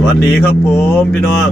สวัสดีครับผมพี่น้อง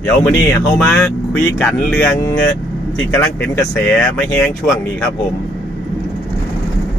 เดี๋ยวมื้อนี้เฮามาคุยกันเรื่องที่กำลังเป็นกระแสไม่แห้งช่วงนี้ครับผม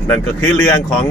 นั่นก็คือเรื่องของ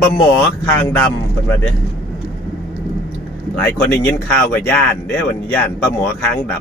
ปลาหมอคางดำเป็นว่าเด้หลายคนได้ยินข่าวกับย่านเด้วันนี้ย่านปลาหมอคางด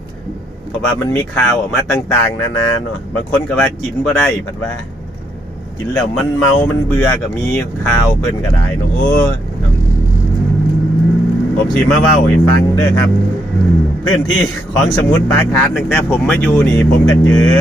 ำเพราะว่ามันมีข่าวออกมาต่าง ๆ นานาเนาะบางคนก็ว่ากินบ่ได้เพิ่นว่ากินแล้วมันเมา มันเบื่อก็มีข่าวเพิ่นก็ได้เนาะโอ้ยเนาะ ผมสีมาเว้าให้ฟังเด้อครับ พื้นที่ของสมุทรปราการตั้งแต่ผมมาอยู่นี่ ผมก็เจอ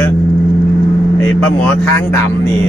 ไอ้ป้าหมอค้างดำนี่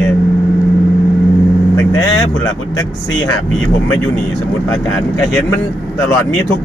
ตั้งแต่พุ่นละพุ่นจักสี่ห้าปี ผมมาอยู่นี่ สมุทรปราการก็เห็นมันตลอดมีทุก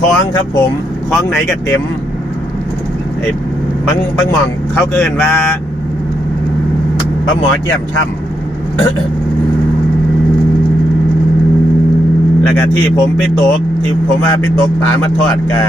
คลองครับ ผมคลองไหนก็เต็มไอ้บางบางหม่องเขาก็เอินว่าป้าหมอแจ่มช่ำ แล้วก็ที่ผมไปตก ที่ผมว่าไปตกปลามาทอดกะ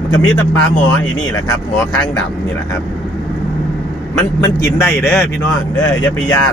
มันก็มีแต่ปลาหมอไอ้นี่แหละครับ หมอข้างดำนี่แหละครับ มันมันกินได้เด้อพี่น้องเด้ออย่าไปยาน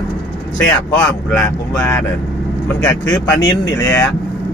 แซ่บพร้อมละผมว่าน่ะมันก็คือปลานิ้นนี่แหละ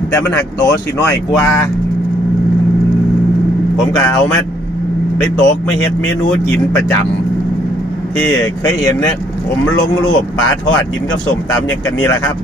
แต่มันหักโตสิน้อยกว่า ผมก็เอามาไปตกไม่เฮ็ดเมนูกินประจำที่เคยเห็นเนี่ยผมลงรูปปลาทอดกินกับส้มตำอย่างกันนี่แหละครับ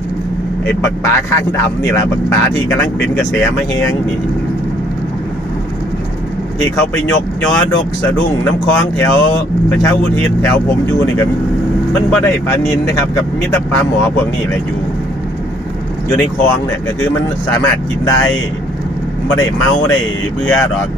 ไอ้ปักปลาข้างดำนี่แหละปักปลาที่กำลังเป็นกระแสมาแหงนี่ ที่เขาไปยกยอดกสะดุ้งน้ำคลองแถวประชาอุทิศแถวผมอยู่นี่ก็มันบ่ได้ปลานินนะครับ กับมิตรปลาหมอพวกนี้แหละอยู่ อยู่ในคลองเนี่ยก็คือมันสามารถกินได้ไม่ได้เมาได้เบื่อหรอก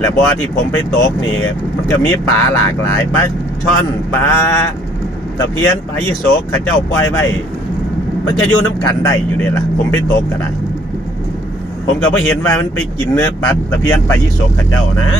และบ่อที่ผมไปตกนี่ มันก็มีปลาหลากหลายปลาช่อนปลาตะเพียนปลายี่โสกข้าเจ้าปล่อยไว้ มันจะอยู่น้ำกันได้อยู่เด้ล่ะ ผมไปตกก็ได้ ผมก็ไม่เห็นว่ามันไปกินเนื้อปลาตะเพียนปลายี่โสกเข้าเจ้านะ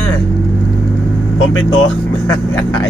ผมไปตกมาก็ได้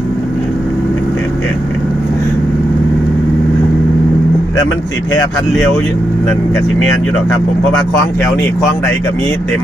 แต่มันสีแพรพันเร็วอยู่นั่นกับสีแมนอยู่ดอกครับ ผมเพราะว่าคล้องแถวนี่คล้องใดก็มีเต็ม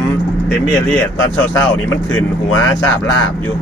เต็มเบี้ยเรียตอนเศร้าๆนี่มันขึ้นหัวซาบลาบอยู่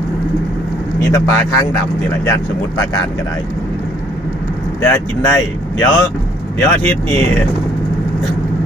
มีตะปลาข้างดำนี่แหละย่านสมุทรปราการก็ได้แต่กินได้ เดี๋ยว เดี๋ยวอาทิตย์นี้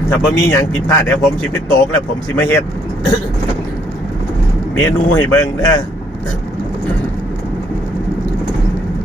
ถ้าบ่มีอย่างผิดพลาดเดี๋ยวผมสิไปโตกแล้ว ผมสิมาเฮ็ด เมนูให้เบิ่งเด้อ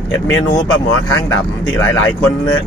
เฮ็ดเมนูปลาหมอค้างดำที่หลาย ๆ คนนะ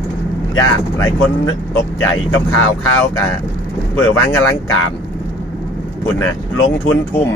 ยากหลายคนตกใจกับข่าวข่าวกับเปิดวังอลังการคุณนะลงทุนทุ่ม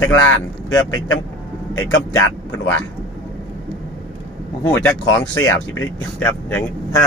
จักรล้านเพื่อไปจำไอ้กำจัดเพิ่นว่าหูจักของเสียบสิไปจับอย่างถ้า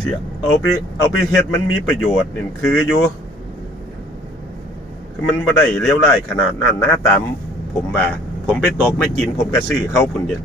เสียเอาไปเอาไปเฮ็ดมันมีประโยชน์นี่คืออยู่คือมันบ่ได้เลี้ยวไล่ขนาดนั้นนะตามผมว่าผมไปตกไม่กิน ผมก็ซื้อเข้าพุ่นเดีย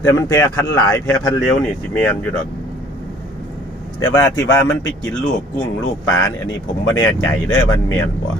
แต่มันแพร่พันหลายแพร่พันเลี้ยวนี่สิแมนอยู่ดอก แต่ว่าที่ว่ามันไปกินลูกกุ้งลูกปลาเนี่ยอันนี้ผมไม่แน่ใจเด้อมันแมนบ่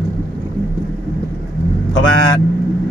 เพราะว่า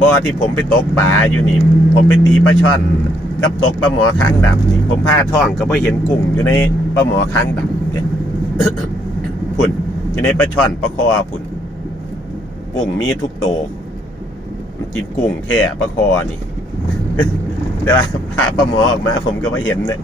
บ่อที่ผมไปตกปลาอยู่นี่ ผมไปตีปลาช่อน กับตกปลาหมอค้างดำนี่ผมพาท่องก็ไม่เห็นกุ้งอยู่ในปลาหมอค้างดำเนี่ยพุ่นอยู่ในปลาช่อนปลาคอพุ่นกุ้งมีทุกโตวมันกินกุ้งแค่ปลาคอนี่ แต่ว่าพาปลาหมอออกมา ผมก็ไม่เห็นเนี่ย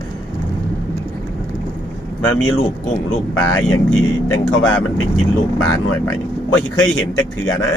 มามีลูกกุ้งลูกปลาอย่างที่จังเขาว่ามันไปกินลูกปลาหน่อยไปไม่เคยเห็นจักเถื่อนะ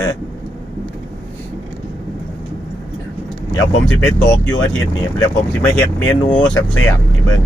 เดี๋ยวผมสิไปตกอยู่อาทิตย์นี้แล้วผมสิมาเฮ็ดเมนูแซ่บๆนี่เบิ่ง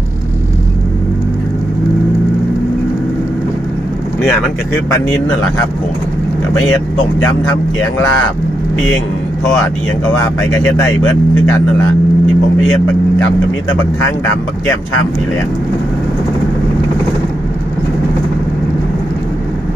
เนื้อมันก็คือปลานินนั่นแหละครับผมก็ไปเฮ็ดต้มยำทำแกงลาบปิ้งทอดอีหยังก็ว่าไปก็เฮ็ดได้เบิดคือกันนั่นแหละที่ผมไปเฮ็ดบักจำก็มีแต่บักทางดำบักแก้มช่ำนี่แหละ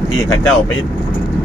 ที่ข้าเจ้าไป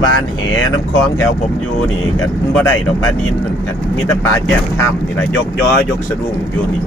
บ้านแหน้ำคลองแถวผมอยู่นี่ก็บ่ได้ดอกปลานินนั่นครับมีแต่ปลาแก้มช่ำนี่แหละยกยอยกสะดุ้งอยู่นี่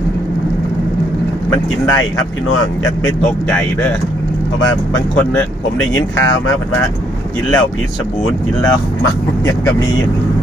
มันกินได้ครับพี่น้องอย่าไปตกใจเด้อเพราะว่าบางคนเนี่ยผมได้ยินข่าวมาเพิ่นว่ากินแล้วพิษสบูนกินแล้วเมาอย่างก็มี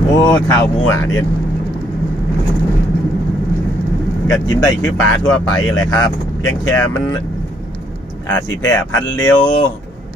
โอ้ข่าวมัวเด่นก็กินได้คือปลาทั่วไปแหละครับ เพียงแค่มันอาจสิแพร่พันเร็ว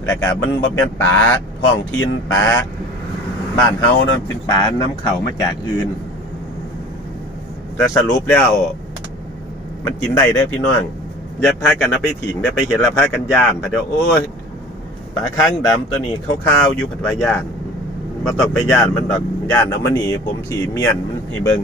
แล้วก็มันบ่เป็นปลาท้องถิ่นปลาบ้านเฮานะเป็นปลาน้ำเข่ามาจากอื่น แต่สรุปแล้ว มันกินได้เด้อพี่น้องอย่าพากันเอาไปถิงได้ไปเห็นแล้วพากันย่านพะเดี๋ยวโอ้ยปลาข้างดำตัวนี้ข้าวๆอยู่ผัดวาย่านมาตกไปย่านมันดอกย่านเอามาหนีผมสีเมียนมันให้เบิง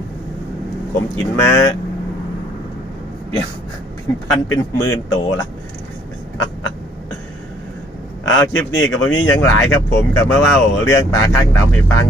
ผมกินมาเดี๋ยวเป็นพันเป็นหมื่นโตละ เอาคลิปนี้กับมีหยังหลายครับ ผมกับมาเล่าเรื่องปลาข้างดำให้ฟัง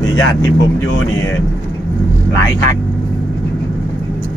นี่ญาติที่ผมอยู่นี่ หลายคัก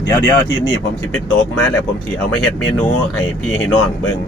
เดี๋ยวเดี๋ยวที่นี่ผมสิไปตกมาแล้วผมสิเอามาเฮ็ดเมนูให้พี่ให้น้องเบิ่ง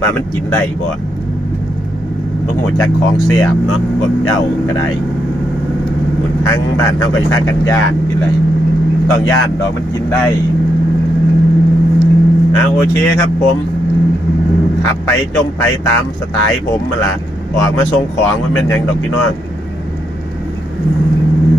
ว่ามันกินได้บ่ต้องหูจักของเสียบเนาะพวกเจ้าก็ได้คนทั้งบ้านเฮาก็สิพากันย่านกินอะไรต้องย่านดอกมันกินได้อ่าโอเคครับผม ขับไปจมไปตามสไตล์ผมมาละออกมาส่งของมันเป็นอย่างดอกพี่น้อง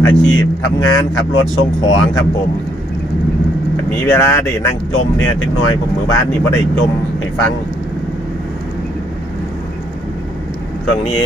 อาชีพทำงานขับรถส่งของครับผมมีเวลาได้นั่งจมเนี่ยจักหน่อยผมมือบ้านนี่พอได้จมให้ฟังช่วงนี้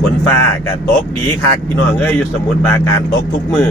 ฝนฟ้ากับตกดีคักพี่น้องเอ้ยอยู่สมุทรปราการตกทุกมือ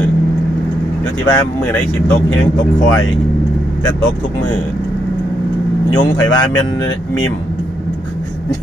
อยู่ที่ว่ามือไหนสิตกแห้งตกคอย จะตกทุกมือ ยุงข่อยว่ามันมิม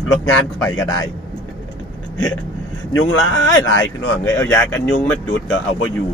โรงงานข่อยก็ได้ ยุงหลายหลายพี่น้องเอ้ยเอายากันยุงมาจุดก็เอาบ่อยู่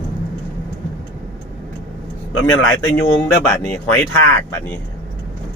มันมีหลายตะยุงเด้บัดนี้หอยทากบัดนี้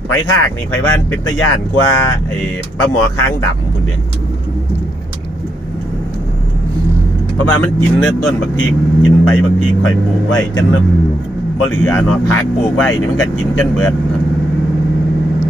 หอยทากนี่ไผว่านเป็นตะย่านกว่าไอ้ปลาหมอค้างดำคุณเดียเพราะว่ามันกินเนื้อต้นบักพริกกินใบบักพริกข่อยปลูกไว้จนนะบ่เหลือเนาะพักปลูกไว้นี่มันก็กินจนเบิด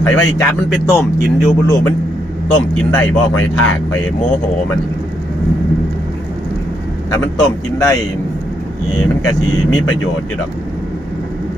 ไผว่าอีจานมันไปต้มกินอยู่บ่รู้มันต้มกินได้บ่หอยทากข่อยโมโหมัน ถ้ามันต้มกินได้มันก็สิมีประโยชน์อยู่ดอก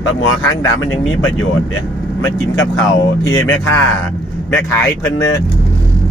ปลาหมอค้างดำมันยังมีประโยชน์เนี่ยมากินกับเขาที่แม่ค้า แม่ขายเพิ่นเนี่ย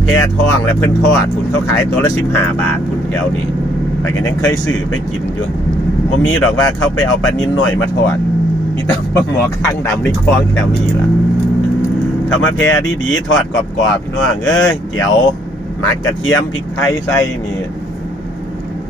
แพร่ทองและเพิ่นทอดฝุ่นเขาขายตัวละสิบห้าบาทฝุ่นแถวนี้ไปกันยังเคยซื้อไปกินอยู่มันมีดอกว่าเขาไปเอาปลานินหน่อยมาทอดมีแต่ปลาหมอค้างดำในคลองแถวนี้ล่ะ เขามาแพรดีๆทอดกรอบๆพี่น้องเอ้ยเจียวหมักกระเทียมพริกไทยใส่นี่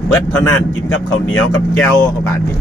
เบิดเท่านั้นกินกับข้าวเหนียวกับแจ่วบาทนี้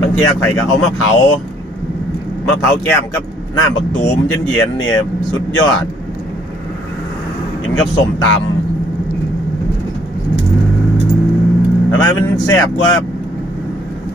บางทีข่ก็เอามาเผามาเผาแก้มกับน้ำบักตูมเย็นๆเนี่ยสุดยอด กินกับส้มตำแต่ว่ามันแซ่บกว่า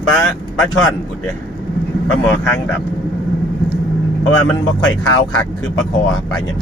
ปลาปลาช่อนพุดเดียปลาหมอค้างดับ เพราะว่ามันบ่ค่อยคาวคักคือปลาคอปลาเนี่ย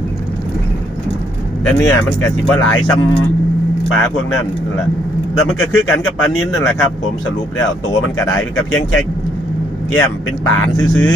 แต่เนื้อมันก็สิบ่หลายซ้ำปลาพวกนั้นนั่นแหละแต่มันก็คือกันกับปลานิ้นนั่นแหละครับ ผมสรุปแล้วตัวมันกระไดมันก็เพียงแค่แก้มเป็นปานซื้อ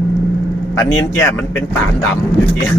ๆปลานิ้นแก้มมันเป็นปานดำอยู่เกี้ย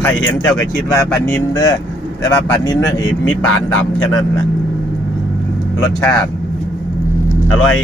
ใครเห็นเจ้าก็คิดว่าปลานิ้นเด้อแต่ว่าปลานิ้นน่ะเอ๋มีปานดำแค่นั้นแหละรสชาติ อร่อย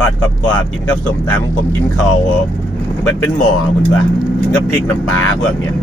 ทอดกรอบๆกินกับส้มตำผมกินเขาเหมือนเป็นหมอคุณว่ากินกับพริกน้ำปลาพวกเนี้ย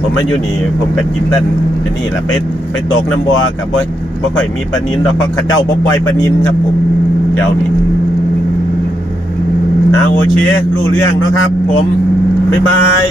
ผมมาอยู่นี่ ผมก็กินแต่อันนี่แหละไปไปตกน้ำบัวกับบ่บ่ค่อยมีปลานินดอกเพราะเข้าเจ้าบ่ปล่อยปลานินครับ ผมเจ้านี่อ่าโอเครู้เรื่องนะครับ ผมบ๊ายบาย